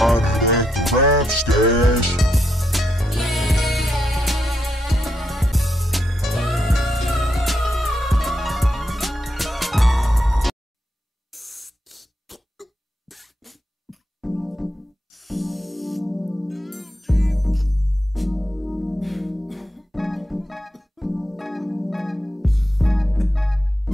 Underneath the rap stash.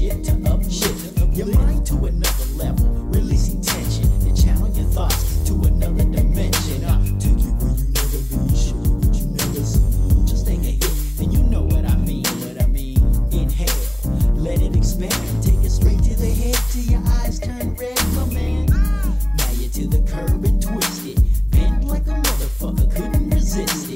Shit to uplift your mind to another level, releasing tension and channel your thoughts to another dimension. Uh, I take you where you never been, show you what you never seen. Just take a hit, and you know what I mean. What I mean. Inhale, let it expand,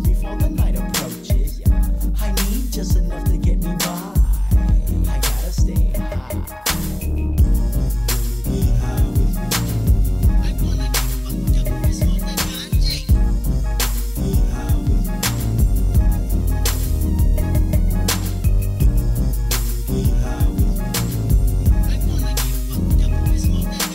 chronic roaches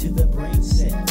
to the brain cell.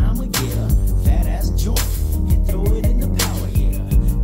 I'ma get a fat ass joint and throw it in the power, yeah.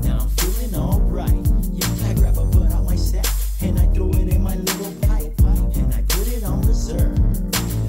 Now I'm feeling alright. Yeah, I grab a butt out my sack and I throw it in my little pipe. And I put it on reserve.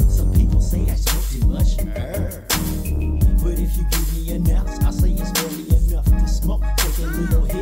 Some people say I smoke too much herb. But if you give me an ounce, I'll say it's barely enough to smoke. Take a little hit